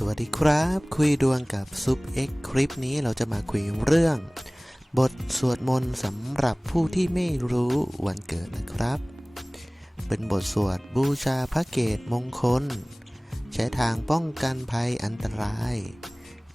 สวัสดีครับ คุยดวงกับซุปเอ็กคลิปนี้เราจะมาคุยเรื่อง บทสวดมนต์สำหรับผู้ที่ไม่รู้วันเกิดนะครับ เป็นบทสวดบูชาพระเกตมงคล ใช้ทางป้องกันภัยอันตราย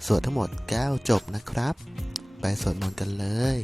สวดทั้งหมด 9 จบนะครับ ไปสวดมนต์กันเลย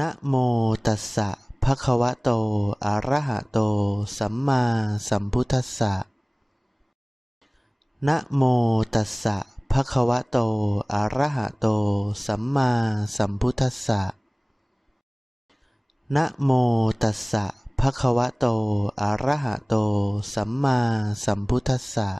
นะโมตัสสะ ภะควะโต อะระหะโต สัมมาสัมพุทธัสสะ นะโมตัสสะภะควะโต อะระหะโต สัมมาสัมพุทธัสสะ นะโมตัสสะภะควะโต อะระหะโต สัมมาสัมพุทธัสสะ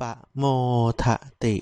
ปะโมทะติ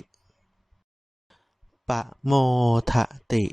ปะโมทะติ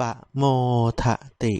ปะโมทะติ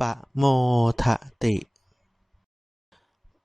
ปะโมทะติ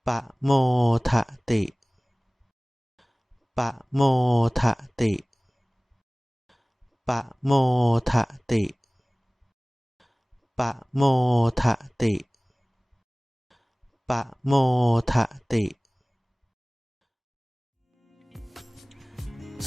ปะโมทะติ ปะโมทะติ ปะโมทะติ ปะโมทะติ ปะโมทะติ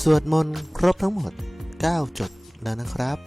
สวดมนต์ครบทั้งหมด 9 จบ แล้วนะครับ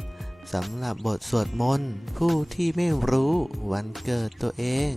สำหรับบทสวดมนต์ผู้ที่ไม่รู้วันเกิดตัวเอง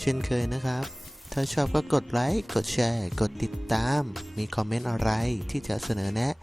เช่นเคยนะครับ ถ้าชอบก็กดไลค์กดแชร์ กดติดตาม มีคอมเมนต์อะไรที่จะเสนอแนะ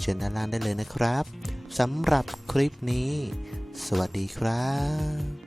เชิญด้านล่างได้เลยนะครับสำหรับคลิปนี้ สวัสดีครับ